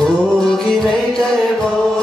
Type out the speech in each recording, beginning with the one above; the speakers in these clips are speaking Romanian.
보기 매달 보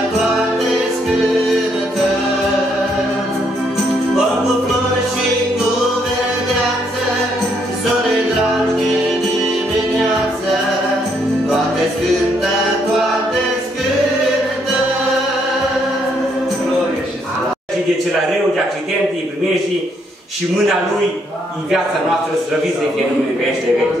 noastră slăviți de fie numele vește veci.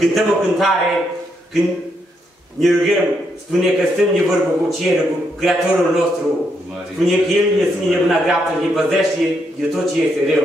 Cântăm o cântare când ne rugăm, spune că stăm de vorbă cu cerul, cu Creatorul nostru, spune că El ne ține de mâna dreaptă, ne păzește de tot ce este rău.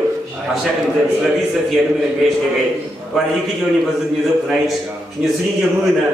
Așa cântăm, slăviți să fie numele vește veci. Oare de câte ori ne văzut Dumnezeu până aici și ne ține de mână,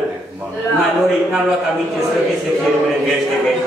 mai noi n-am luat aminte, slăviți să fie numele vește veci.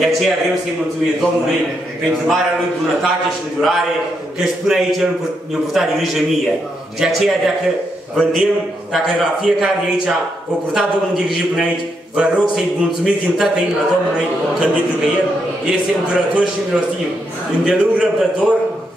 De aceea vreau să-i mulțumesc Domnului pentru marea lui bunătate și îndurare, că și până aici El ne-a purtat de grijă mie. De aceea, dacă vă îndemn, dacă la fiecare de aici vă purtat Domnul de grijă până aici, vă rog să-i mulțumiți din toată inima Domnului, că pentru că El este îndurător și milostiv, îndelung răbdător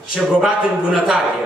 și bogat în bunătate,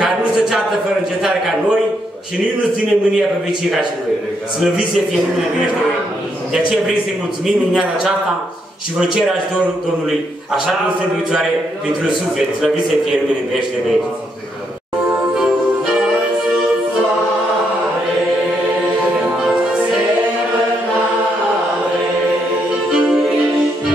care nu se ceartă fără încetare ca noi și nici nu ține mânia pe vecii ca și noi. Slăviți să fie numele Dumnezeu. De aceea vrem să-i mulțumim în dimineața aceasta și vă cer ajutorul Domnului, așa cum este în picioare pentru suflet. Slăviți să fie numele Dumnezeu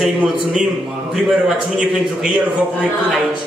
să-i mulțumim în primă rugăciune pentru că El a făcut noi până aici.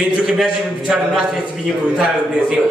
Pentru că mergem în picioarele noastre este binecuvântarea Lui Dumnezeu.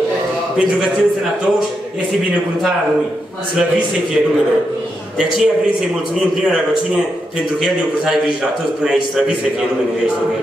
Pentru că suntem sănătoși este binecuvântarea Lui. Slăvit să fie numele. De aceea vrem să-i mulțumim în prima rugăciune pentru că El ne-a purtat grijă la toți până aici. Slăvit să fie numele Lui.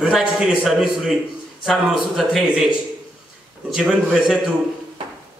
Vă dați citire Psalmistului, Psalmul 130, începând cu versetul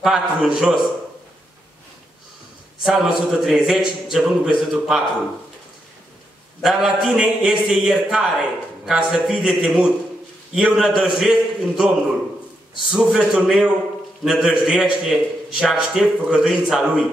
4 în jos. Psalmul 130, începând cu versetul 4. Dar la tine este iertare ca să fii de temut. Eu nădăjduiesc în Domnul. Sufletul meu nădăjduiește și aștept făgăduința Lui.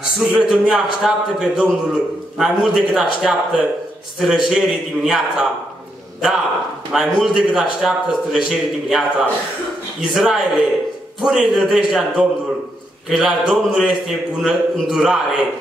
Sufletul meu așteaptă pe Domnul mai mult decât așteaptă strășerii dimineața. Da, mai mult decât așteaptă strășerii dimineața. Israele, pune nădejdea în Domnul, că la Domnul este bună îndurare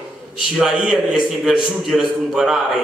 și la El este belșug de răscumpărare.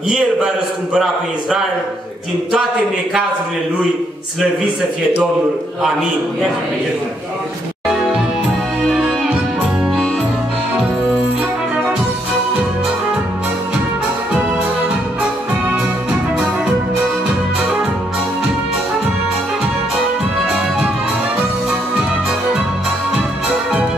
El va răscumpăra pe Israel din toate necazurile Lui, slăvit să fie Domnul. Amin. eu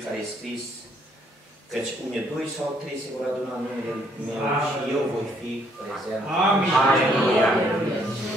cuvântului care e scris Căci unde doi sau trei se vor aduna în numele meu și eu voi fi prezent. Amin. Aleluia.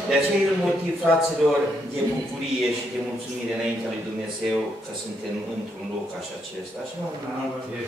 De aceea e un motiv, fraților, de bucurie și de mulțumire înaintea lui Dumnezeu că suntem într-un loc așa acesta. Și m-am gândit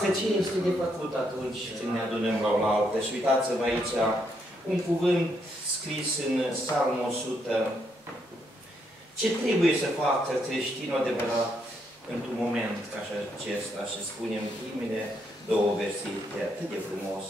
că ce este de făcut atunci când ne adunăm la o altă. Și uitați-vă aici un cuvânt scris în Psalmul 100. Ce trebuie să facă creștinul adevărat într-un moment ca și acesta și spunem primele două versite atât de frumos,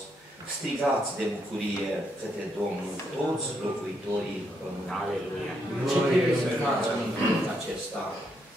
strigați de bucurie către Domnul toți locuitorii Pământului. Ce trebuie să facem în momentul acesta?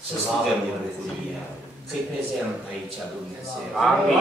Să strigăm de bucurie. Că e prezent aici Dumnezeu. Amin.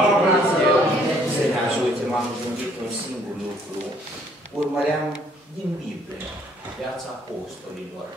Să ne ajute. M-am gândit un singur lucru. Urmăream din Biblie viața apostolilor.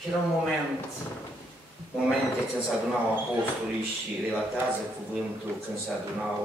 Și era un moment momente când se adunau apostolii și relatează cuvântul când se adunau,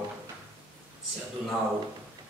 se adunau,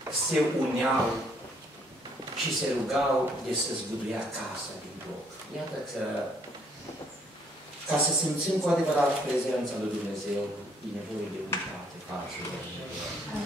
se uneau și se rugau de să zguduia casa din loc. Iată că ca să simțim cu adevărat prezența lui Dumnezeu, e nevoie de unitate, fraților.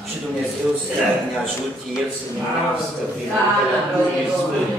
Și Dumnezeu să ne ajute, El să ne nască prin puterea Duhului Sfânt.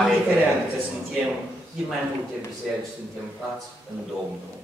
Indiferent că suntem din mai multe biserici suntem frați în Domnul.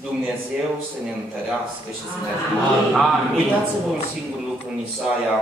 Dumnezeu să ne întărească și să ne ajute. Uitați-vă un singur lucru în Isaia,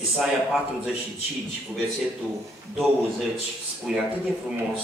Isaia 45, cu versetul 20, spune atât de frumos,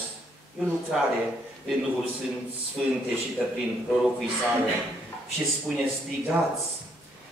e o lucrare prin Duhul Sfânt, Sfânte și prin prorocul Isaia și spune, strigați,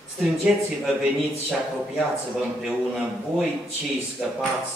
strângeți-vă, veniți și apropiați-vă împreună, voi cei scăpați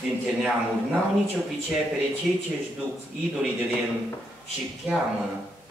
dintre neamuri n-au nicio pricepere cei ce își duc idolii de lemn și cheamă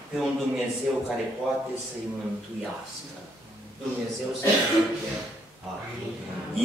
pe un Dumnezeu care poate să-i mântuiască. Dumnezeu să ne ajute.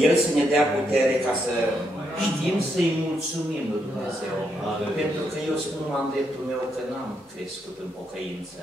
El să ne dea putere ca să știm să-i mulțumim lui Dumnezeu. Pentru că eu spun am dreptul meu că n-am crescut în pocăință.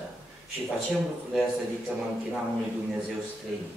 Și facem lucrurile astea, adică mă închinam unui Dumnezeu străin.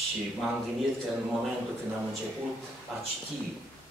Și m-am gândit că în momentul când am început a citi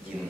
din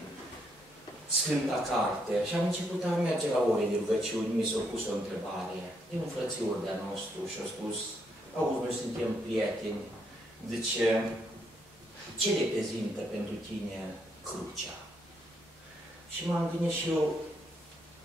Sfânta Carte și am început a merge la ore de rugăciuni, mi s-a pus o întrebare de un frățior de-a nostru și a spus, auzi, noi suntem prieteni, zice, ce reprezintă pentru tine crucea? Și m-am gândit și eu,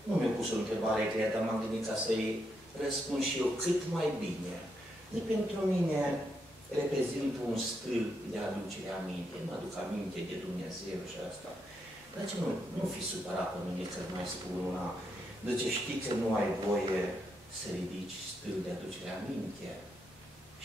nu mi-a pus o întrebare grea, dar m-am gândit ca să-i răspund și eu cât mai bine. De pentru mine reprezintă un stâlp de aducere aminte. Nu aduc aminte de Dumnezeu și asta. Dar ce nu, nu fi supărat pe mine că mai spun una. Deci știi că nu ai voie să ridici stâlp de aducere aminte.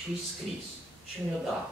Și scris. Și mi-a dat.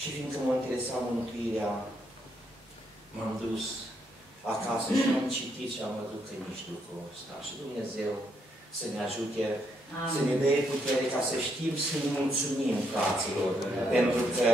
Și fiindcă mă interesa mântuirea, m-am dus acasă și am citit și am văzut că nici lucrul ăsta. Și Dumnezeu să ne ajute să ne dea putere ca să știm să-i mulțumim, fraților, pentru că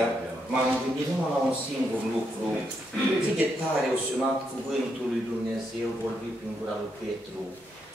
m-am gândit numai la un singur lucru, cât de tare o sunat cuvântul lui Dumnezeu vorbit prin gura lui Petru,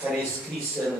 care e scris în,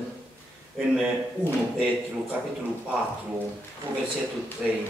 în 1 Petru, capitolul 4, cu versetul 3,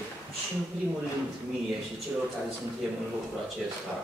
și în primul rând mie și celor care suntem în locul acesta.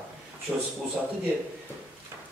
Și au spus atât de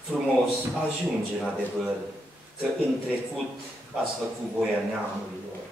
frumos, ajunge în adevăr, că în trecut ați făcut voia neamurilor.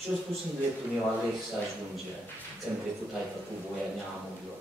Și au spus în dreptul meu, Alex, să ajunge că în trecut ai făcut voia neamurilor.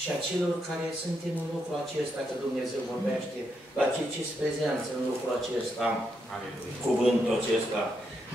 Și a celor care suntem în locul acesta, că Dumnezeu vorbește, la cei ce prezență în locul acesta, Aleluia. cuvântul acesta.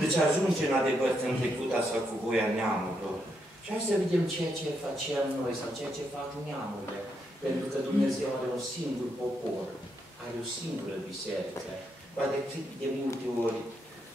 Deci ajunge în adevăr că în trecut ați făcut voia neamurilor. Și hai să vedem ceea ce facem noi sau ceea ce fac neamurile. Pentru că Dumnezeu are un singur popor, are o singură biserică. Poate cât de multe ori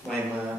mai mă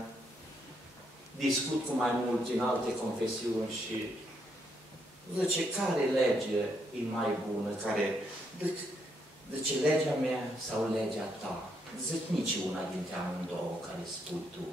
discut cu mai mulți în alte confesiuni și zice, care lege e mai bună, care, zice, legea mea sau legea ta? Zic, nici una dintre amândouă care spui tu.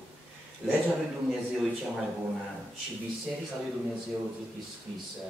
Legea lui Dumnezeu e cea mai bună și Biserica lui Dumnezeu zic, e scrisă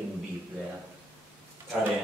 în Biblie, care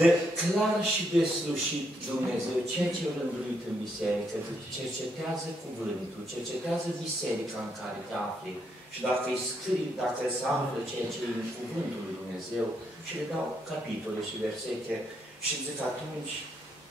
de clar și de slușit Dumnezeu, ceea ce a rânduit în biserică, cercetează cuvântul, cercetează biserica în care te afli. Și dacă îi scrii, dacă se află ceea ce e în cuvântul lui Dumnezeu, și le dau capitole și versete, și zic atunci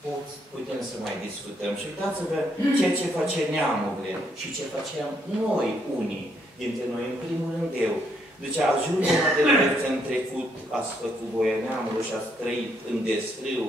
pot, putem să mai discutăm. Și uitați-vă ceea ce face neamurile și ce facem noi unii dintre noi, în primul rând eu. Deci ajungem la de că în trecut ați făcut voia neamului și ați trăit în desfriu,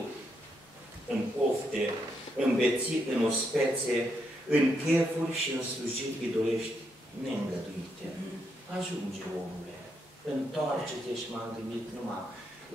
în pofte, în bețit, în ospețe, în chefuri și în slujiri idolești neîngăduite. Ajunge, omule, întoarce-te și m-am gândit numai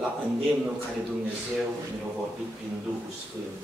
la îndemnul care Dumnezeu ne-a vorbit prin Duhul Sfânt.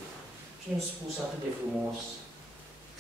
Și ne-a spus atât de frumos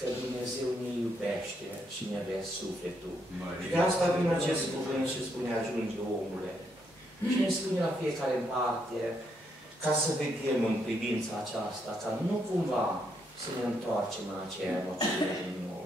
că Dumnezeu ne iubește și ne vrea sufletul. Și de asta vine acest cuvânt și spune, ajunge omule. Și ne spune la fiecare în parte, ca să veghem în privința aceasta, ca nu cumva să ne întoarcem în aceea moțiune din nou.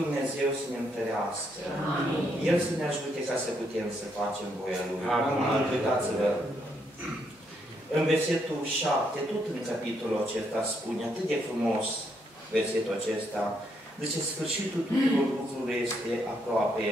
Dumnezeu să ne întărească. Amin. El să ne ajute ca să putem să facem voia Lui. Amin. Uitați-vă. În versetul 7, tot în capitolul acesta spune atât de frumos versetul acesta, zice, sfârșitul tuturor lucrurilor este aproape.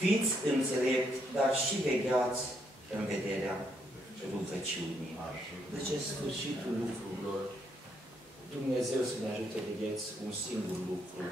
Fiți înțelepti, dar și vegheați în vederea rugăciunii. Zice, sfârșitul lucrurilor. Dumnezeu să ne ajute vedeți un singur lucru.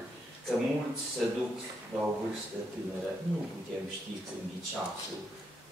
Că mulți se duc la o vârstă tânără. Nu putem ști când e ceasul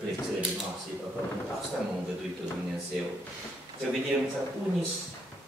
plecării noastre pe pământ. Asta nu îngăduit Dumnezeu. Că vedem că unii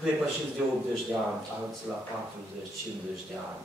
depășiți de 80 de ani, alții la 40-50 de ani.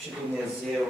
Și Dumnezeu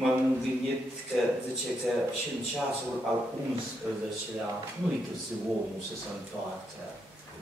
m-am gândit că, zice că și în ceasul al 11-lea nu-i târziu omul să se întoarcă,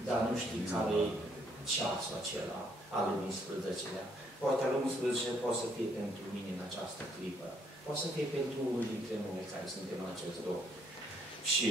dar nu știi care e ceasul acela al 11-lea. Poate al 11 poate să fie pentru mine în această clipă. Poate să fie pentru unul dintre noi care suntem în acest loc. Și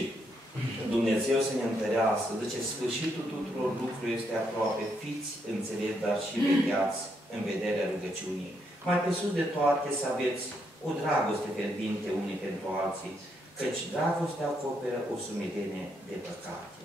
Dumnezeu să ne întărească. Zice, sfârșitul tuturor lucrurilor este aproape. Fiți înțelepți, dar și vegheați în vederea rugăciunii. Mai pe sus de toate să aveți o dragoste fierbinte unii pentru alții, căci dragostea acoperă o sumedenie de păcate.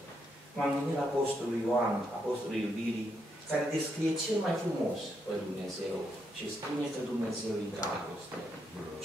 M-am gândit la Apostolul Ioan, Apostolul Iubirii, care descrie cel mai frumos pe Dumnezeu și spune că Dumnezeu e dragoste.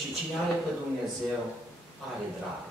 Și cine are pe Dumnezeu, are dragoste.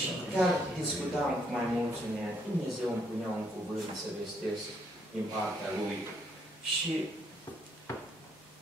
Și chiar discutam cu mai mulți ne Dumnezeu îmi punea un cuvânt să vestesc din partea Lui. Și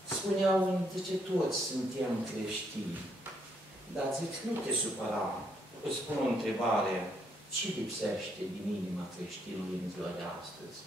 spuneau, zice, toți suntem creștini. Dar zic, nu te supăra. Îți spun o întrebare. Ce lipsește din inima creștinului în ziua de astăzi?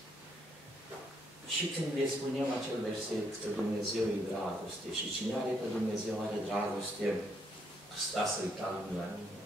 Și când le spunem acel verset că Dumnezeu e dragoste și cine are pe Dumnezeu are dragoste, sta să uita lumea la mine.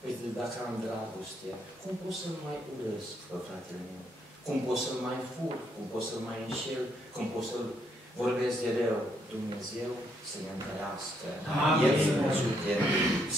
Păi dacă am dragoste, cum pot să-l mai urăsc pe fratele meu? Cum pot să-l mai fur? Cum pot să-l mai înșel? Cum pot să-l vorbesc de rău? Dumnezeu să ne întărească. El să ne ajute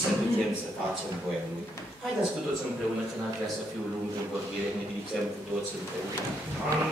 să putem să facem voia Lui. Haideți cu toți împreună, că n-ar vrea să fiu lung în vorbire, ne ridicăm cu toți împreună.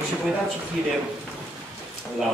Și voi da citire la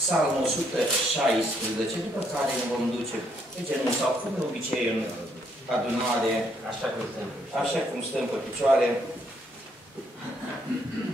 Psalmul 116, după care ne vom duce pe genul sau cum de obicei în adunare, Așa cum stăm. așa cum stăm pe picioare.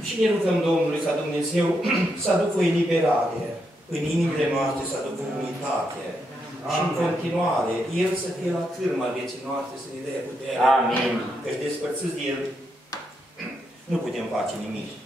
Și ne rugăm Domnului ca Dumnezeu să aducă o eliberare în inimile noastre, să aducă unitate. Și în continuare, El să fie la cârma vieții noastre, să ne dea putere. Amin. Căci despărțiți de El nu putem face nimic.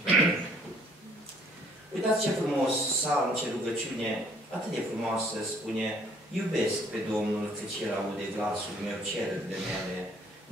Uitați ce frumos psalm, ce rugăciune, atât de frumoasă spune, iubesc pe Domnul căci El aude glasul meu, cererile mele.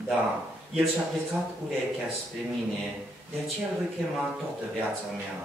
Da, El și-a plecat urechea spre mine, de aceea îl voi chema toată viața mea.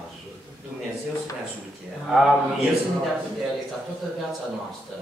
Dumnezeu să ne ajute. Amin. El să ne dea putere ca toată viața noastră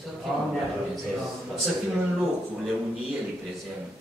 să-L chemăm pe Dumnezeu. Să fim în locurile unde El e prezent.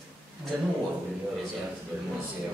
Că nu oriunde e prezent Dumnezeu.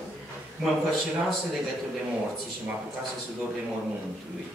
Mă înfășurase legăturile morții și mă apucase sudorile mormântului.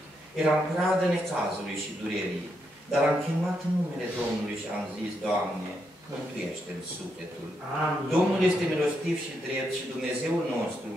Eram pradă necazului și durerii, dar am chemat în numele Domnului și am zis, Doamne, mântuiește-mi sufletul. Amin. Domnul este milostiv și drept și Dumnezeul nostru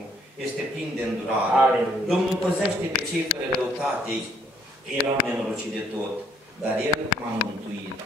este plin de îndurare. Aleluia. Domnul păzește pe cei fără răutate. Eram nenorocit de tot, dar El m-a mântuit.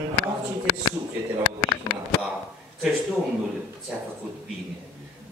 Întoarce-te suflete la odihna ta, căci Domnul ți-a făcut bine.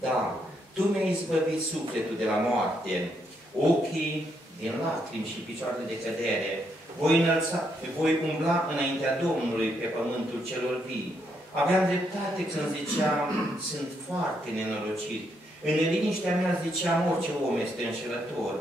Da, Tu mi-ai izbăvit sufletul de la moarte, ochii din lacrimi și picioarele de cădere. Voi, înălța, voi umbla înaintea Domnului pe pământul celor vii. Aveam dreptate când ziceam, sunt foarte nenorocit. În liniștea mea ziceam, orice om este înșelător.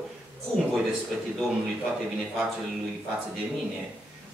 Cum voi despăti Domnului toate binefacerile Lui față de mine?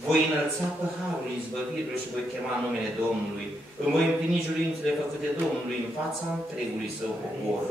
Voi înălța păharul izbăvirilor și voi chema numele Domnului. Îmi voi împlini jurințele făcute Domnului în fața întregului său popor.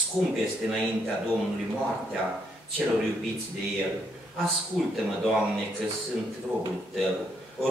Scump este înaintea Domnului moartea celor iubiți de El. Ascultă-mă, Doamne, că sunt robul Tău,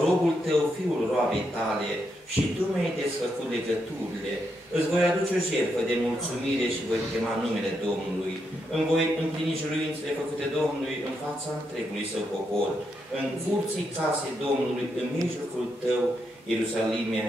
robul Tău, fiul roabei Tale, și Tu mi-ai desfăcut legăturile. Îți voi aduce o jertfă de mulțumire și voi chema numele Domnului. Îmi voi împlini juruințele făcute Domnului în fața întregului Său popor. În curții casei Domnului, în mijlocul Tău, Ierusalime,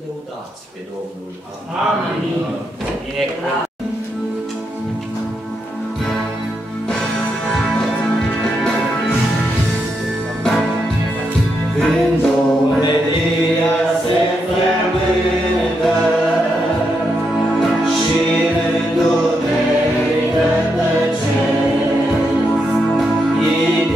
lăudați pe Domnul. Amin. Bine.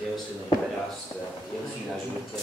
Dumnezeu să ne ferească, El să ne ajute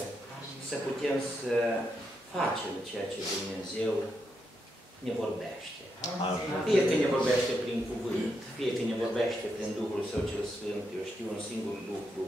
să putem să facem ceea ce Dumnezeu ne vorbește. Fie că ne vorbește prin cuvânt, fie că ne vorbește prin Duhul Său cel Sfânt, eu știu un singur lucru.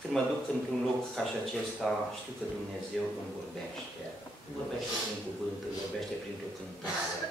Când mă duc într-un loc ca și acesta, știu că Dumnezeu îmi vorbește. Îmi vorbește prin cuvânt, îmi vorbește printr-o cântare.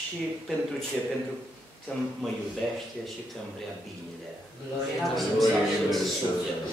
Și pentru ce? Pentru că mă iubește și că îmi vrea binele. Vrea să-mi satisfacă sufletul.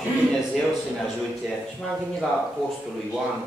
Și Dumnezeu să ne ajute. Și m-am gândit la Apostolul Ioan,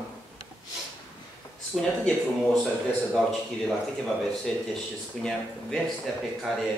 Spune atât de frumos, aș vrea să dau citire la câteva versete și spunea vestea pe care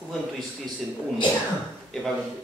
cuvântul e scris în 1, Evanghelie.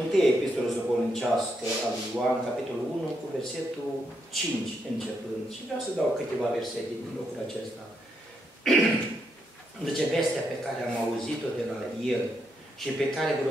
Întâia epistolă zopolinicească al lui Ioan, capitolul 1, cu versetul 5 începând. Și vreau să dau câteva versete din locul acesta. Deci vestea pe care am auzit-o de la el și pe care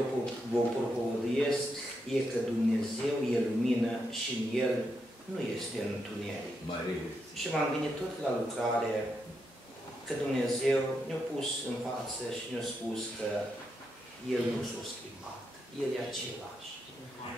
vă o propovăduiesc e că Dumnezeu e lumină și în El nu este întuneric. Și m-am gândit tot la lucrare că Dumnezeu ne-a pus în față și ne-a spus că El nu s-a schimbat. El e același.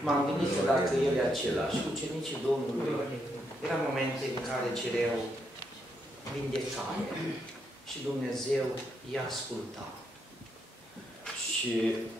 M-am gândit că dacă El e același, cu cenicii Domnului, era momente în care cereau vindecare și Dumnezeu i-a ascultat. Și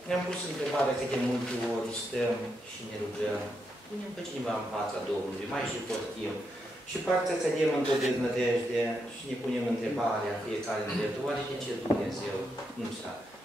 ne-am pus întrebarea cât de multe ori stăm și ne rugăm. Punem pe cineva în fața Domnului, mai și tot timp. Și parcă cădem într-o deznădejde și ne punem întrebarea fiecare în dreptul, oare de ce Dumnezeu nu,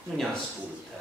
nu ne ascultă?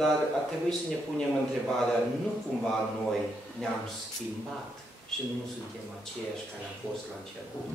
Dar ar trebui să ne punem întrebarea, nu cumva noi ne-am schimbat și nu suntem aceiași care am fost la început.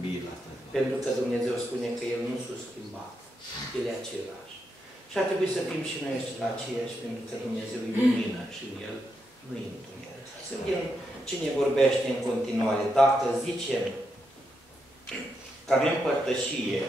Pentru că Dumnezeu spune că El nu s-a schimbat. El e același. Și ar trebui să fim și noi aceiași, pentru că Dumnezeu e lumină și El nu e întuneric. Să vedem cine vorbește în continuare. Dacă zicem că avem părtășie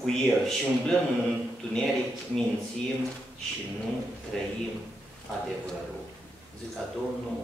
cu El și umblăm în întuneric, mințim și nu trăim adevărul. Zic ca Domnul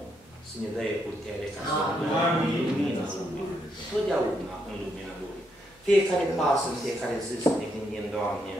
să ne dă putere ca să umblăm în lumina Lui. Totdeauna în lumina Lui. Fiecare pas în fiecare zi să ne gândim, Doamne,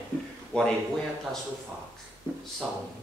oare e voia Ta să o fac sau nu?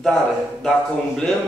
Dar dacă umblăm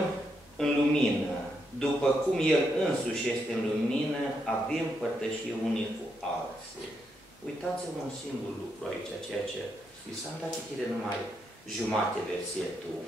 în lumină, după cum El însuși este în lumină, avem părtășie unii cu alții. Uitați-vă un singur lucru aici, ceea ce scris. Am dat citire numai jumate versetul.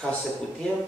Ca să putem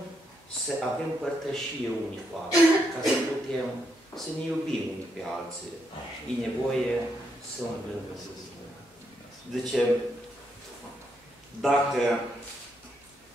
să avem părtășie unii cu alții, ca să putem să ne iubim unii pe alții. E nevoie să umblăm în lumină. Zice, dacă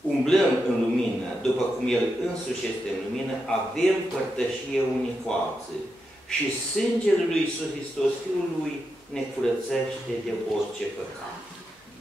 umblăm în lumină, după cum El însuși este în lumină, avem părtășie unii cu alții. Și sângele lui Iisus Hristos, Fiul Lui, ne curățește de orice păcat.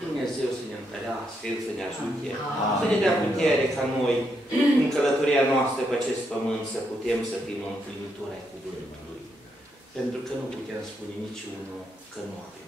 Dumnezeu să ne întărească, El să ne ajute, să ne dea putere ca noi, în călătoria noastră pe acest pământ, să putem să fim împlinitori ai Cuvântului. Pentru că nu putem spune niciunul că nu avem păcat.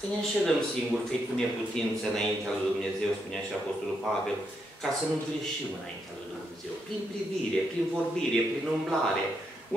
Că ne înșelăm singuri, că-i cu neputință înaintea lui Dumnezeu, spunea și Apostolul Pavel, ca să nu greșim înaintea lui Dumnezeu. Prin privire, prin vorbire, prin umblare.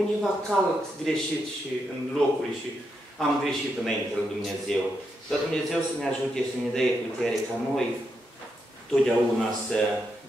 Univa calc greșit și în locuri și am greșit înaintea lui Dumnezeu. Dar Dumnezeu să ne ajute să ne dea putere ca noi totdeauna să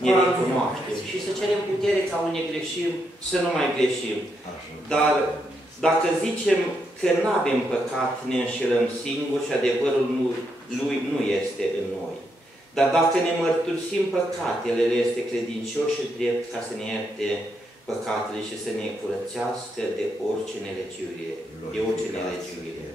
ne recunoaștem și să cerem putere ca unde greșim, să nu mai greșim. Dar dacă zicem că nu avem păcat, ne înșelăm singuri și adevărul nu, lui nu este în noi. Dar dacă ne mărturisim păcatele, El este credincios și drept ca să ne ierte păcatele și să ne curățească de orice nelegiuire, de orice nelegiuire.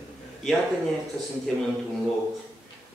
Iată-ne că suntem într-un loc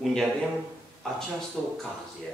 unde avem această ocazie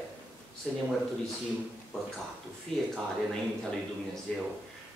să ne mărturisim păcatul, fiecare înaintea lui Dumnezeu,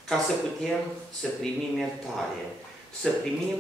ca să putem să primim iertare, să primim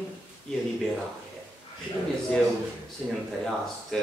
eliberare. Și Dumnezeu să ne întărească,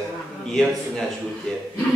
El să ne ajute.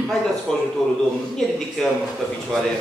Haideți cu ajutorul Domnului, ne ridicăm pe picioare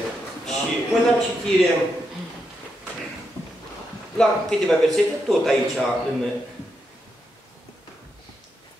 și voi da citire la câteva versete, tot aici în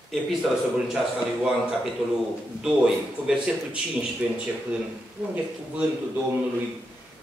Epistola Săvârnicească lui Ioan, capitolul 2, cu versetul 15 începând, unde cuvântul Domnului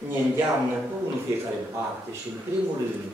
ne îndeamnă în fiecare parte și în primul rând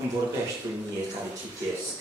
îmi vorbește mie care citesc.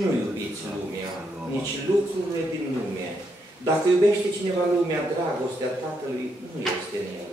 Nu iubiți lumea, nici lucrurile din lume. Dacă iubește cineva lumea, dragostea Tatălui nu este în el.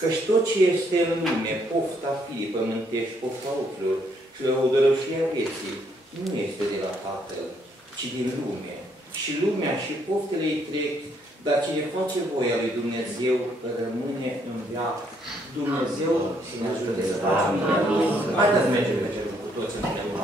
Căci tot ce este în lume, pofta fie pământești, pofta ochilor și lăudărășia vieții, nu este de la Tatăl, ci din lume. Și lumea și poftele îi trec, dar cine face voia lui Dumnezeu rămâne în viață. Dumnezeu să ne ajute să facem voia Lui. Haideți să mergem pe cerul cu toți împreună.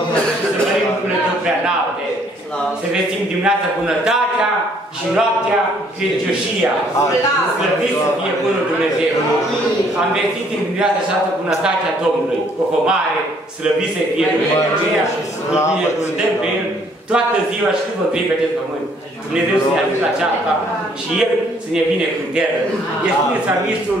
Dumnezeu să ne aducă aceasta și El să ne binecuvânteze. Este spune psalmistul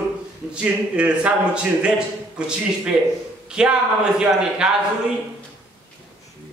Psalmul 50 cu 15 Cheamă-mă în ziua necazului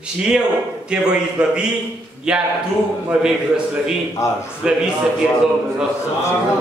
și eu te voi izbăvi, iar tu mă vei proslăvi, slăvi să fie Domnul nostru.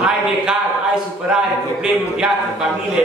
Ai necaz, ai supărare, probleme în viață, în familie,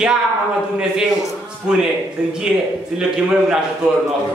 cheamă-mă Dumnezeu, spune, înghie, să le chemăm în ajutorul nostru.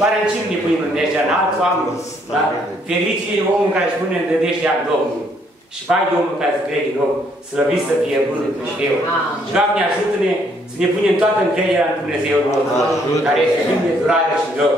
Oare în cine ne punem în în alți oameni? Da? Fericii omul care spune, îndădește al Domnului. Și fac omul care să crede în om, slăvit să fie bun Dumnezeu. Și Doamne, ajută-ne să ne punem toată încrederea în Dumnezeu nostru, care este plin de durare și rău.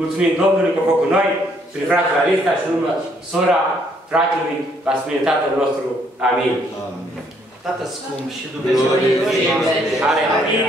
Mulțumim Domnului că a făcut noi, prin fratele Alista și urmă sora fratelui, va spune Tatăl nostru. Amin. Amin. Tată scump și Dumnezeule,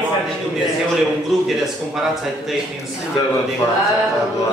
Doamne Dumnezeule, un grup de răscumpărați ai Tăi prin sângele de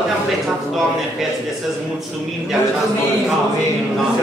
Ne-am plecat, Doamne, de să-ți mulțumim de această ocazie minunată,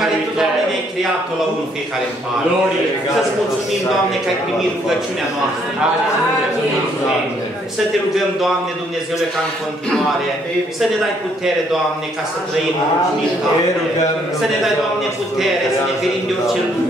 care Tu, Doamne, ne-ai creat-o la unul fiecare în parte. Să-ți mulțumim, Doamne, că ai primit rugăciunea noastră. Să te rugăm, Doamne, Dumnezeule, ca în continuare, să ne dai putere, Doamne, ca să trăim în mulțumită. Să ne dai, Doamne, putere, să ne ferim de orice lucru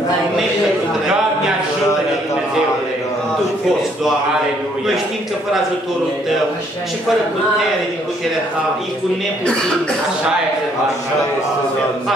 Doamne, ajută-ne, Dumnezeule! Tu poți, Doamne! Noi știm că fără ajutorul Tău și fără putere din puterea Ta, e cu neputin. Așa este,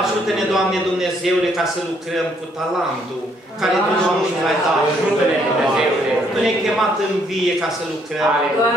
Ajută-ne, Doamne Dumnezeule, ca să lucrăm cu talentul care Tu, Doamne, ne-ai dat. Ajută-ne, Dumnezeule! Tu ne-ai chemat în vie ca să lucrăm.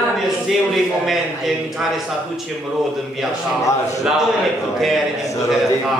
Dumnezeule, momente în care să aducem rod în viața ta. Dă-ne putere din puterea Ta.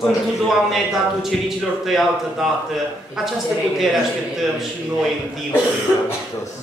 Cum Tu, Doamne, ai dat ucericilor Tăi altă dată, această putere așteptăm și noi în timpul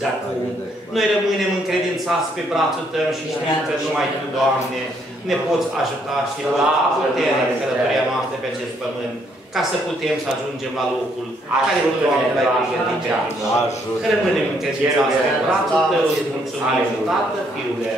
de acum. Noi rămânem încredințați pe brațul Tău și știm că numai Tu, Doamne, ne poți ajuta și ne poți da putere în călătoria noastră pe acest pământ ca să putem să ajungem la locul care Tu, Doamne, l-ai pregătit pentru noi. Rămânem încredințați pe brațul Tău, îți mulțumim, Tată, Fiule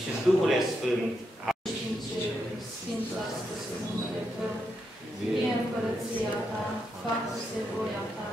și Duhul Sfânt. Sfințul Vie împărăția Ta, facă-se voia Ta,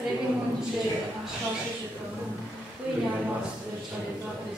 precum în cer, așa și pe pământ. Pâinea noastră, cea de toate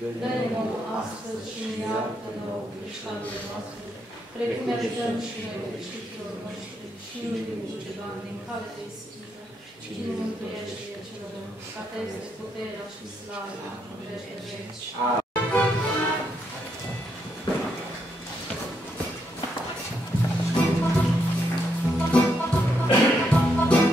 zilele, dă-ne nouă astăzi și ne iartă nouă greșelile noastre, precum iertăm și noi greșiților noștri, și nu ne duce, Doamne, în cale de ispită, ci ne mântuiește de celor rău, ca Te este puterea și slava, în veci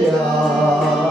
yeah.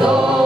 todo.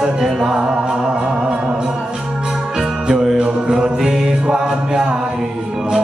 Să te las Te-oi ocroti cu a mea ribă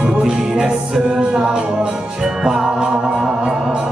Cu tine sunt la orice pas.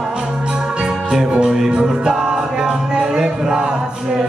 Te voi purta pe ambele brațe.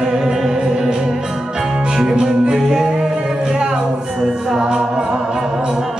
Și mângâiere vreau să-ți dau.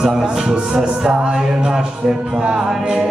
Ți-am spus să stai în așteptare.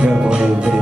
Că voi veni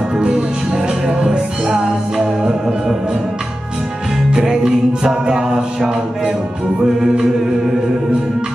atunci mereu păstrează Credința ta și al tău cuvânt.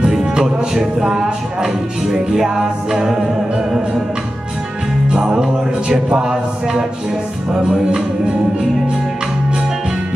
Prin tot ce treci aici veghează. La orice pas de acest pământ.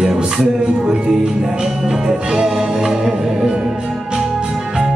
Eu sunt cu tine, nu te teme.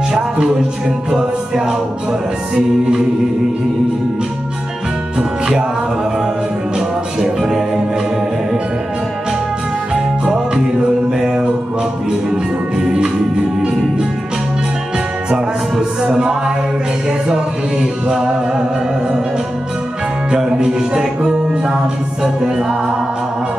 Și atunci când toți te-au părăsit să mai veghez o clipă Că nici de cum n-am să te las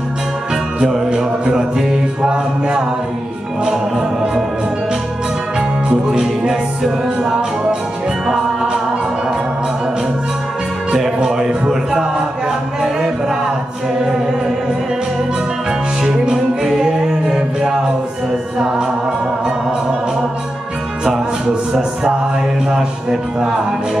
să stai în așteptare,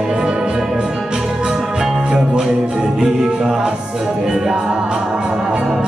Că voi veni ca să te iau.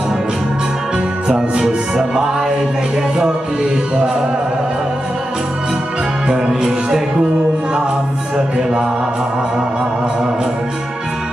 Ți-am spus să mai veghez o clipă, Că nici de cum n-am să te las.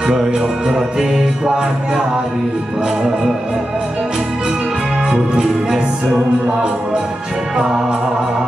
Că-i ocroti cu a mea ribă, cu tine sunt la orice pas.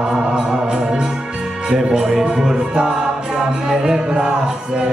Te voi purta pe ambele brațe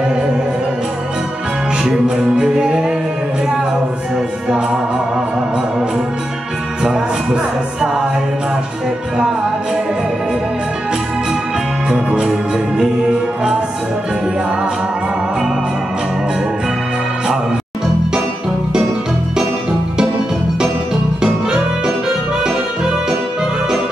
și mângâiere vreau să-ți dau. Ți-am spus să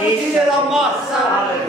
cu Tine la masă,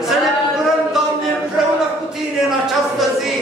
să ne bucurăm, Doamne, împreună cu Tine în această zi.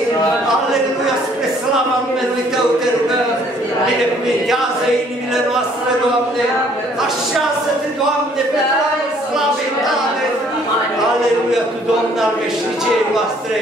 Aleluia, spre slava numelui Tău te rugăm. Binecuvintează inimile noastre, Doamne. Așează-te, Doamne, pe tale slavei Tale. Aleluia, Tu, Doamne, al veșniciei noastre,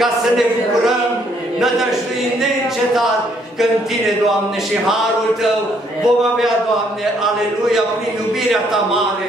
ca să ne bucurăm, nădăjduim neîncetat, că în Tine, Doamne, și Harul Tău vom avea, Doamne, aleluia, prin iubirea Ta mare,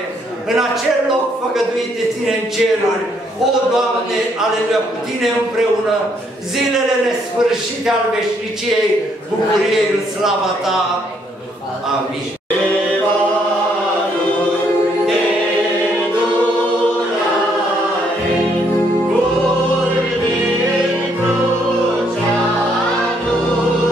în acel loc făgăduit de Tine în ceruri, o, Doamne, aleluia, cu Tine împreună, zilele nesfârșite al veșniciei, bucuriei în slava Ta. Amin.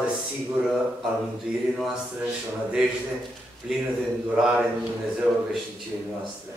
Dovadă sigură al mântuirii noastre și o nădejde plină de îndurare în Dumnezeul veșniciei noastre.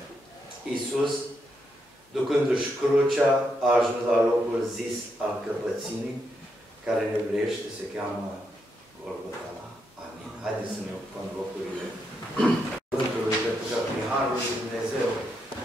Iisus, ducându-și crucea, a ajuns la locul zis al căpăținii, care în evreiește se cheamă Golgota. Amin. Haideți să ne ocupăm locurile Cuvântului, pentru că prin Harul lui Dumnezeu,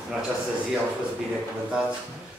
în această zi am fost binecuvântați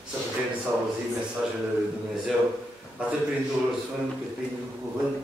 să putem să auzim mesajele lui Dumnezeu, atât prin Duhul Sfânt, cât prin cuvânt,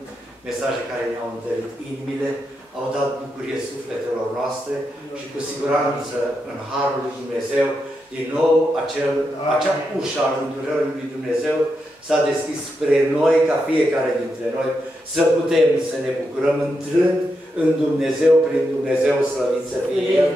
mesaje care ne-au întărit inimile, au dat bucurie sufletelor noastre și cu siguranță în Harul lui Dumnezeu, din nou acel, acea ușă al îndurării lui Dumnezeu s-a deschis spre noi, ca fiecare dintre noi, să putem să ne bucurăm intrând în Dumnezeu, prin Dumnezeu slăvit să fie El,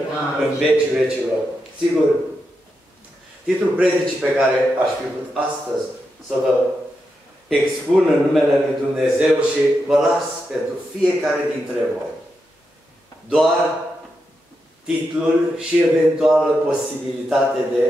în vecii vecilor. Sigur, titlul predicii pe care aș fi vrut astăzi să vă expun în numele Lui Dumnezeu și vă las pentru fiecare dintre voi. Doar titlul și eventuală posibilitate de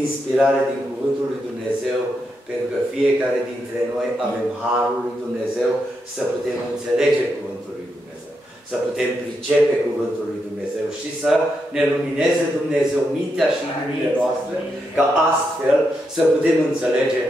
inspirare din Cuvântul lui Dumnezeu, pentru că fiecare dintre noi avem Harul lui Dumnezeu să putem înțelege Cuvântul lui Dumnezeu, să putem pricepe Cuvântul lui Dumnezeu și să ne lumineze Dumnezeu mintea și inimile noastre, ca astfel să putem înțelege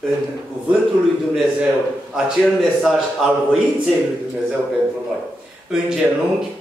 în Cuvântul lui Dumnezeu acel mesaj al voinței lui Dumnezeu pentru noi. În genunchi,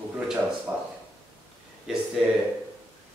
cu crucea în spate. Este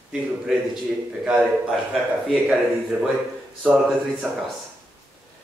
titlul predicii pe care aș vrea ca fiecare dintre voi să o alcătuiți acasă.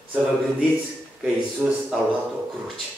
Să vă gândiți că Isus a luat o cruce.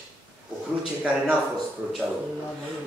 O cruce care n-a fost crucea lui.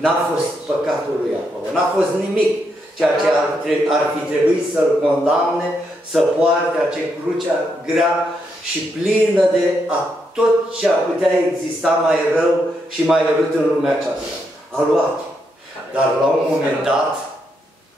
N-a fost păcatul lui acolo. N-a fost nimic. Ceea ce ar, ar fi trebuit să-l condamne, să poarte acea crucea grea și plină de a tot ce ar putea exista mai rău și mai urât în lumea aceasta. A luat. Dar la un moment dat,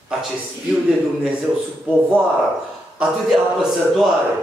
acest Fiu de Dumnezeu, sub povara atât de apăsătoare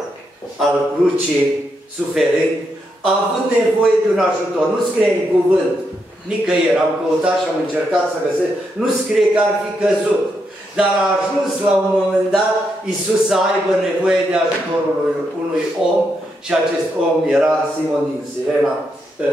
al crucii suferind, a avut nevoie de un ajutor. Nu scrie în cuvânt, nicăieri, am căutat și am încercat să găsesc, nu scrie că ar fi căzut. Dar a ajuns la un moment dat Iisus să aibă nevoie de ajutorul unui om și acest om era Simon din Sirena, uh,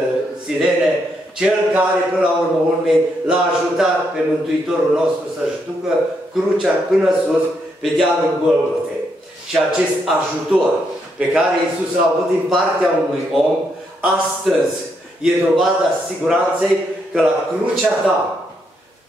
Sirene, cel care, până la urmă urmei, l-a ajutat pe Mântuitorul nostru să-și ducă crucea până sus, pe dealul Golgotei. Și acest ajutor pe care Iisus l-a avut din partea unui om, astăzi e dovada siguranței că la crucea ta,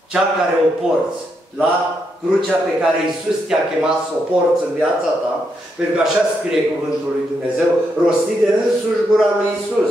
cea care o porți, la crucea pe care Iisus te-a chemat să o porți în viața ta, pentru că așa scrie Cuvântul lui Dumnezeu, rostit de însuși gura lui Iisus.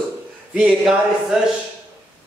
Fiecare să-și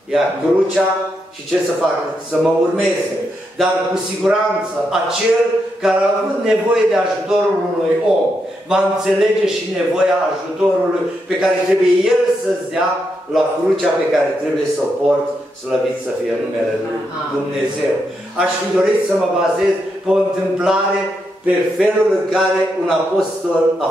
ia crucea și ce să facă? Să mă urmeze. Dar cu siguranță, acel care a avut nevoie de ajutorul unui om, va înțelege și nevoia ajutorului pe care trebuie el să-ți dea la crucea pe care trebuie să o port, slăvit să fie numele Lui Dumnezeu. Aș fi dorit să mă bazez pe o întâmplare pe felul în care un apostol a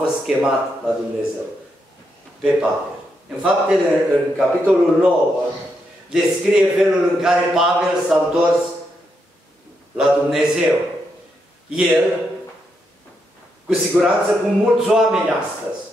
fost chemat la Dumnezeu. Pe Pavel. În faptele, în capitolul 9, descrie felul în care Pavel s-a întors la Dumnezeu. El, cu siguranță, cu mulți oameni astăzi,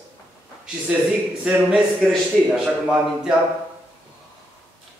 și se, zic, se numesc creștini, așa cum aminteam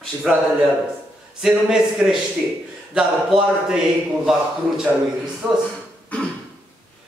și fratele ales. Se numesc creștini, dar poartă ei cumva crucea lui Hristos?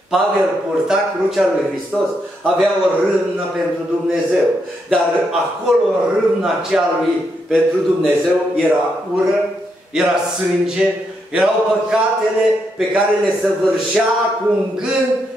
Pavel purta crucea lui Hristos, avea o râmnă pentru Dumnezeu, dar acolo în râmna aceea lui pentru Dumnezeu era ură, era sânge, erau păcatele pe care le săvârșea cu un gând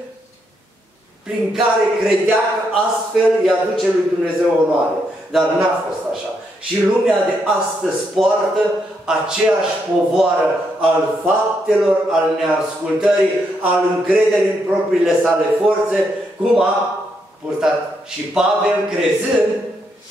prin care credea că astfel îi aduce lui Dumnezeu onoare. Dar n-a fost așa. Și lumea de astăzi poartă aceeași povoară al faptelor, al neascultării, al încrederii în propriile sale forțe, cum a purtat și Pavel, crezând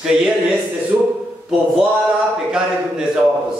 că el este sub povoara pe care Dumnezeu a pus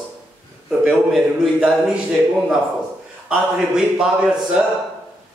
pe umerii lui, dar nici de cum n-a fost. A trebuit Pavel să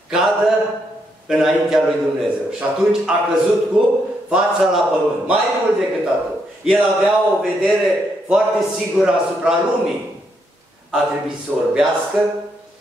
cadă înaintea lui Dumnezeu. Și atunci a căzut cu fața la pământ. Mai mult decât atât. El avea o vedere foarte sigură asupra lumii. A trebuit să orbească,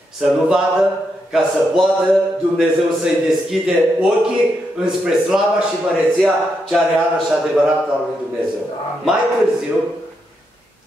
să nu vadă, ca să poată Dumnezeu să-i deschide ochii înspre slava și măreția cea reală și adevărată a lui Dumnezeu. Mai târziu,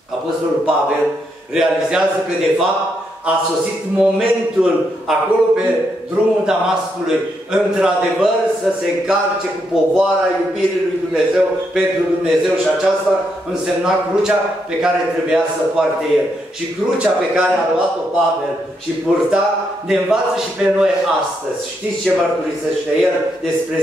Apostolul Pavel realizează că de fapt a sosit momentul acolo pe drumul Damascului, într-adevăr să se încarce cu povoara iubirii lui Dumnezeu pentru Dumnezeu și aceasta însemna crucea pe care trebuia să poarte el. Și crucea pe care a luat-o Pavel și purta ne învață și pe noi astăzi. Știți ce mărturisește el despre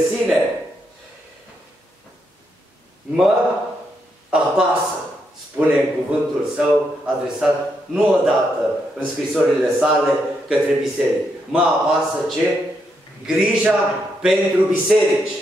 sine? Mă apasă spune în cuvântul său adresat nu odată în scrisorile sale către biserici. Mă apasă ce? Grija pentru biserici.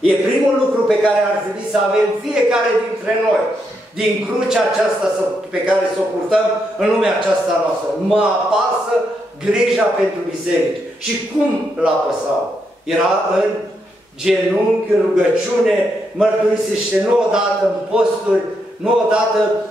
E primul lucru pe care ar trebui să avem fiecare dintre noi din crucea aceasta pe care să o purtăm în lumea aceasta noastră. Mă apasă grija pentru biserici. Și cum l-a păsat? Era în genunchi, în rugăciune, mărturisește nu odată în posturi, nu odată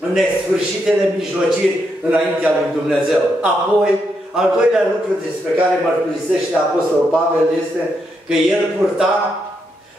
în nesfârșitele mijlociri înaintea lui Dumnezeu. Apoi, al doilea lucru despre care mărturisește Apostolul Pavel este că el purta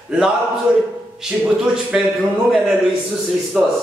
lanțuri și butuci pentru numele lui Isus Hristos.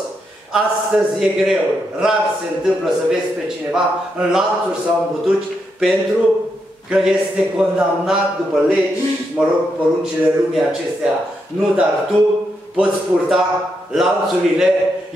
Astăzi e greu, rar se întâmplă să vezi pe cineva în lanțuri sau în butuci pentru că este condamnat după legi, mă rog, poruncile lumii acestea. Nu, dar tu poți purta lanțurile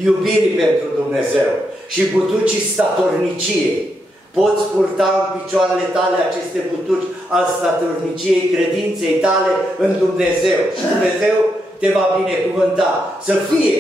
iubirii pentru Dumnezeu și butucii statorniciei. Poți purta în picioarele tale aceste butuci al statorniciei credinței tale în Dumnezeu. Și Dumnezeu te va binecuvânta. Să fie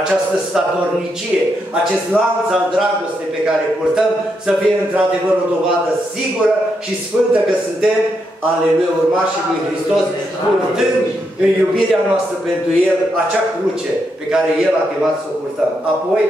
această statornicie, acest lanț al dragostei pe care îl purtăm, să fie într-adevăr o dovadă sigură și sfântă că suntem ale lui urmașii lui Hristos, purtând în iubirea noastră pentru El acea cruce pe care El a chemat să o purtăm. Apoi,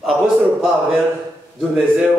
Apostolul Pavel, Dumnezeu,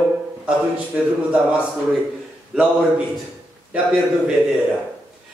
atunci pe drumul Damascului, l-a orbit. I-a pierdut vederea.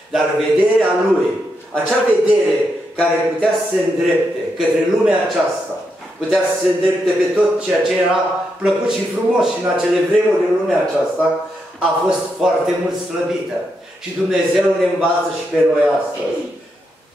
Dar vederea lui, acea vedere care putea să se îndrepte către lumea aceasta, putea să se îndrepte pe tot ceea ce era plăcut și frumos și în acele vremuri în lumea aceasta, a fost foarte mult slăbită. Și Dumnezeu ne învață și pe noi astăzi.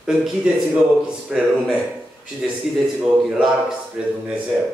Închideți-vă ochii spre lume și deschideți-vă ochii larg spre Dumnezeu.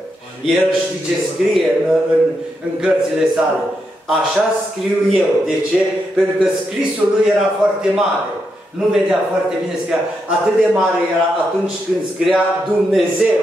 El știe ce scrie în, în, în cărțile sale. Așa scriu eu. De ce? Pentru că scrisul lui era foarte mare. Nu vedea foarte bine scria. Atât de mare era atunci când scria Dumnezeu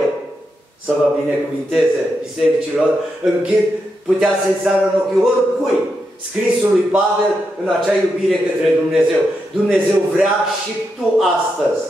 să vă binecuvinteze bisericilor, încât putea să-i sară în ochii oricui scrisul lui Pavel în acea iubire către Dumnezeu. Dumnezeu vrea și tu astăzi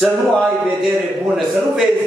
să nu ai vedere bună, să nu vezi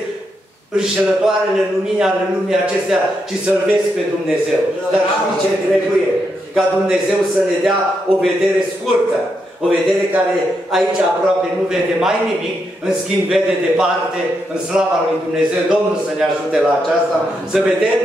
înșelătoarele lumini ale lumii acestea, ci să-L vezi pe Dumnezeu. Dar știi ce trebuie? Ca Dumnezeu să ne dea o vedere scurtă. O vedere care aici aproape nu vede mai nimic, în schimb vede departe, în slava lui Dumnezeu. Domnul să ne ajute la aceasta, să vedem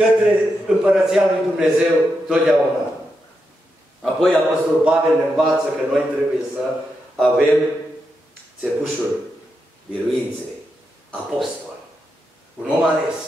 către Împărăția lui Dumnezeu totdeauna. Apoi Apostolul Pavel ne învață că noi trebuie să avem țepușul biruinței, apostol, un om ales,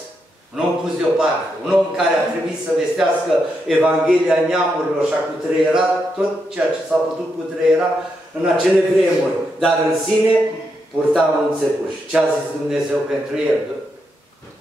un om pus deoparte, un om care a trebuit să vestească Evanghelia neamurilor și a cutreierat tot ceea ce s-a putut cutreiera în acele vremuri. Dar în sine purta un țepuș. Ce a zis Dumnezeu pentru el?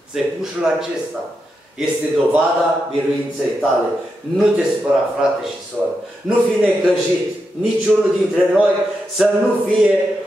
Țepușul acesta este dovada biruinței tale. Nu te spăra, frate și soră. Nu fi necăjit. Niciunul dintre noi să nu fie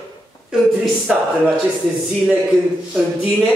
întristat în aceste zile când în tine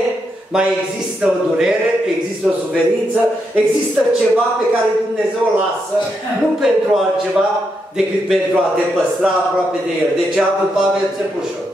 mai există o durere, există o suferință, există ceva pe care Dumnezeu o lasă, nu pentru altceva decât pentru a te păstra aproape de El. De ce a avut Pavel țepușul?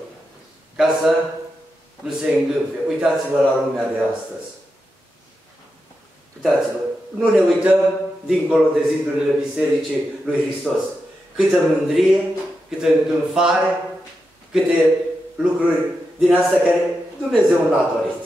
Ca să nu se îngânfe. Uitați-vă la lumea de astăzi. Uitați-vă, nu ne uităm dincolo de zidurile Bisericii lui Hristos. Câtă mândrie, câtă îngânfare, câte lucruri din astea care Dumnezeu n-a dorit.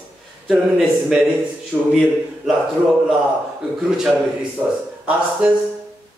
Rămâne smerit și umil la, tro, la crucea lui Hristos. Astăzi,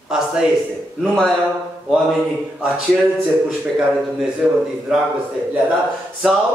asta este. Nu mai au oamenii acel țepuș pe care Dumnezeu din dragoste le-a dat sau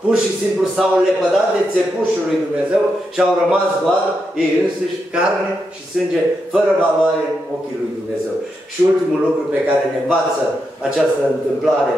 pur și simplu s-au lepădat de țepușul lui Dumnezeu și au rămas doar ei însuși carne și sânge fără valoare în ochii lui Dumnezeu. Și ultimul lucru pe care ne învață această întâmplare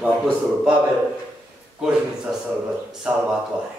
cu Apostolul Pavel, coșnița salvatoare.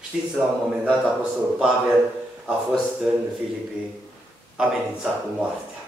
Știți, la un moment dat, Apostolul Pavel a fost în Filipii amenințat cu moartea.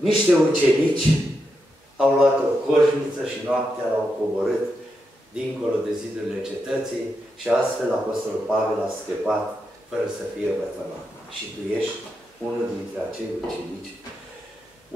Niște ucenici au luat o coșniță și noaptea l-au coborât dincolo de zidurile cetății și astfel Apostolul Pavel a scăpat fără să fie vătămat. Și tu ești unul dintre acei ucenici.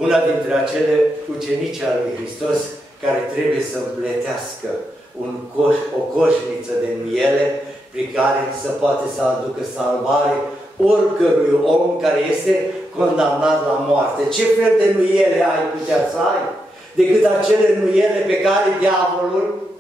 Una dintre acele ucenici al lui Hristos care trebuie să împletească un coș, o coșniță de miele prin care să poate să aducă salvare oricărui om care este condamnat la moarte. Ce fel de nuiele ai putea să ai? Decât acele nuiele pe care diavolul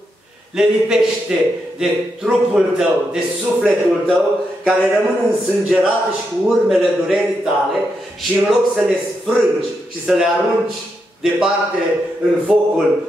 le lipește de trupul tău, de sufletul tău, care rămân însângerate și cu urmele durerii tale și în loc să le sfrângi și să le arunci departe în focul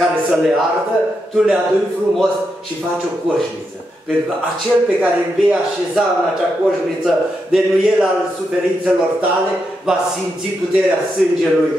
care să le ardă, tu le adui frumos și faci o coșniță. Pentru că acel pe care îl vei așeza în acea coșniță de nuiel al suferințelor tale, va simți puterea sângelui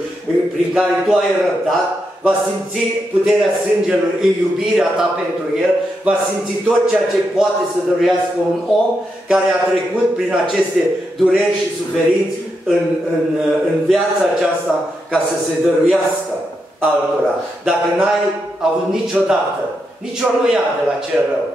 prin care tu ai răbdat, va simți puterea sângelui în iubirea ta pentru el, va simți tot ceea ce poate să dăruiască un om care a trecut prin aceste dureri și suferinți în, în, în viața aceasta ca să se dăruiască altora. Dacă n-ai avut niciodată, nicio nuia de la cel rău,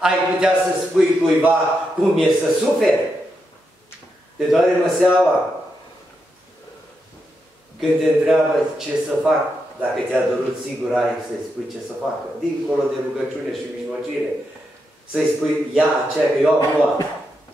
ai putea să spui cuiva cum e să suferi? Te doare măseaua când te întreabă ce să fac. Dacă te-a dorut, sigur ai să-i spui ce să facă. Dincolo de rugăciune și mijlocire. Să-i spui, ia aceea că eu am luat.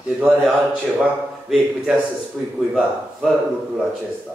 Te doare altceva, vei putea să spui cuiva, fă lucrul acesta.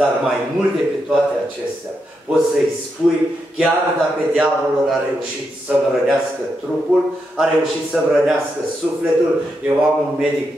Dar mai mult decât toate acestea, poți să-i spui, chiar dacă diavolul a reușit să-mi rănească trupul, a reușit să-mi rănească sufletul, eu am un medic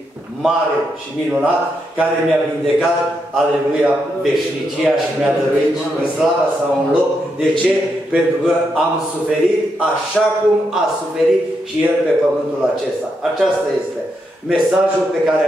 mare și minunat, care mi-a vindecat, aleluia, veșnicia și mi-a dăruit în slava sau în loc. De ce? Pentru că am suferit așa cum a suferit și El pe pământul acesta. Aceasta este mesajul pe care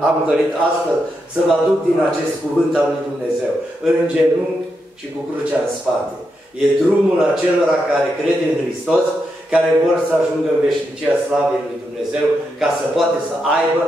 am dorit astăzi să vă aduc din acest cuvânt al lui Dumnezeu. În genunchi și cu crucea în spate. E drumul acelora care cred în Hristos, care vor să ajungă în veșnicia slavei lui Dumnezeu, ca să poate să aibă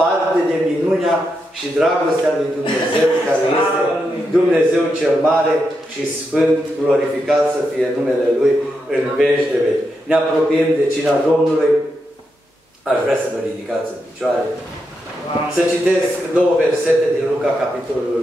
parte de minunea și dragostea lui Dumnezeu, care este Dumnezeu cel mare și sfânt, glorificat să fie numele Lui în veci de veci. Ne apropiem de cina Domnului. Aș vrea să vă ridicați în picioare. Să citesc două versete din Luca, capitolul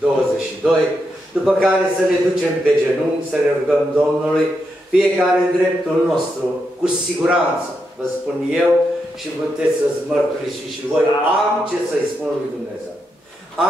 22, după care să ne ducem pe genunchi, să ne rugăm Domnului, fiecare în dreptul nostru, cu siguranță, vă spun eu și puteți să-ți mărturisi și voi, am ce să-i spun lui Dumnezeu.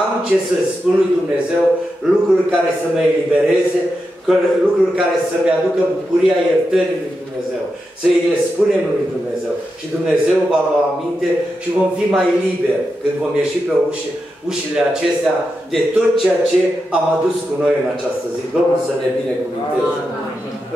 Am ce să spun lui Dumnezeu, lucruri care să mă elibereze, lucruri care să-mi aducă bucuria iertării lui Dumnezeu. Să îi le spunem lui Dumnezeu. Și Dumnezeu va lua aminte și vom fi mai liberi când vom ieși pe uși, ușile acestea de tot ceea ce am adus cu noi în această zi. Domnul să ne binecuvinteze.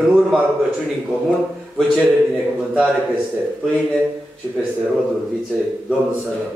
În urma rugăciunii în comun, voi cere binecuvântare peste pâine și peste rodul viței. Domnul să ne,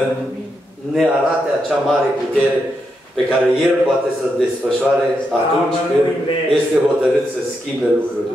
în, ne arate acea mare putere pe care El poate să desfășoare atunci când este hotărât să schimbe lucrurile.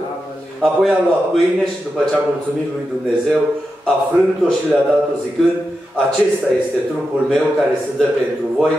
Apoi a luat pâine și după ce a mulțumit lui Dumnezeu, a frânt-o și le-a dat-o zicând, acesta este trupul meu care se dă pentru voi,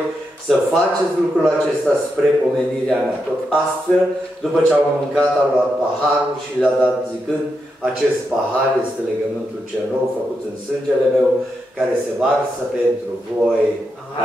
să faceți lucrul acesta spre pomenirea mea. Tot astfel, după ce au mâncat, a luat paharul și le-a dat zicând, acest pahar este legământul cel nou făcut în sângele meu, care se varsă pentru voi.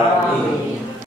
Amin. Amin.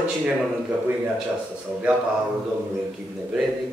Oricine mănâncă pâinea aceasta sau bea paharul Domnului în chip nevrednic,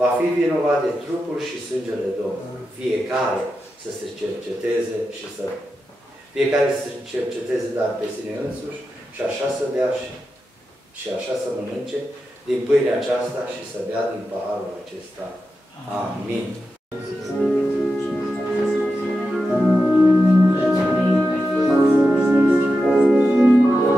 va fi vinovat de trupul și sângele Domnului. Fiecare să se cerceteze și să fiecare să se cerceteze dar pe sine însuși și așa să dea și, și așa să mănânce din pâinea aceasta și să bea din paharul acesta. Amin. Father.